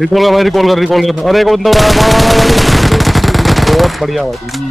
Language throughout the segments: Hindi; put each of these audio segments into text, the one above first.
रिकॉल कर भाई रिकॉल कर रिकॉल कर अरे एक बंदा बहुत बढ़िया भाई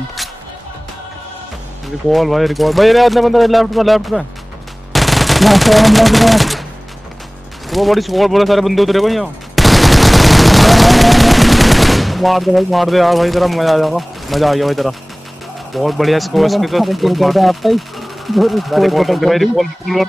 रिकॉल भाई रिकॉल भाई अरे अंदर बंदा लेफ़्ट में लेफ़्ट में वो बड़ी स्क्वाड बड़े सारे बंदे उतरे भाई यहाँ मार दे भाई मार दे। यार भाई तेरा मज़ा आ जाएगा। मज़ा आ गया भाई तेरा। बहुत बढ़िया स्कोर इसके तो। रिकॉल कर दे भाई। रिकॉल कर दे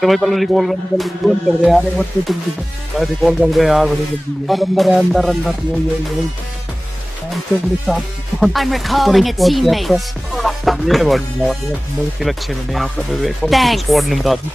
भाई पहले रिकॉल कर दे यार एक बार तो तुम भाई रिकॉल कर दे यार बड़ी जल्दी और अंदर है अंदर अंदर। यो यो यो I'm recalling a teammate. ये बढ़िया बहुत ही अच्छे मैंने यहाँ पर। देखो. स्क्वाड निपटा दी।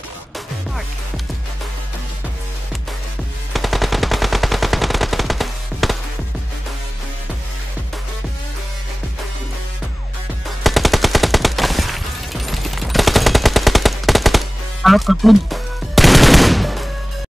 आप कपूर